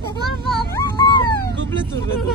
Por favor. Cumple tu reto.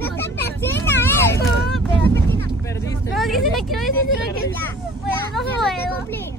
Esta persona es. Pero Petina. Perdiste. No, dice que quiero decir lo que ya. Bueno, no puedo. A ver.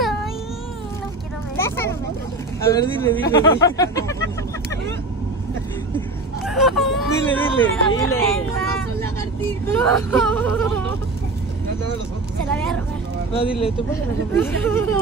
Ay, no quiero ver. A ver, dile, dile. Dile, dile. Dile. Se la voy a robar. No, dile, tú pásala con Ay, no, no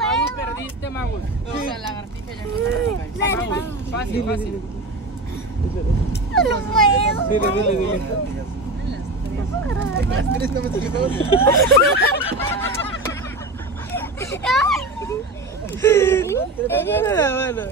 Ahí puedo. Magus. O sea, lagartija ya no Magus, Fácil, fácil. No puedo. Dile, dile, dile. Dale la mano.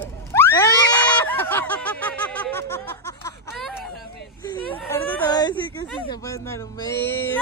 Ahorita te va a decir que sí se pueden dar un beso.